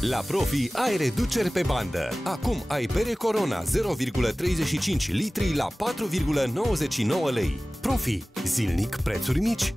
La Profi ai reduceri pe bandă. Acum ai bere Corona 0,35 litri la 4,99 lei. Profi. Zilnic prețuri mici.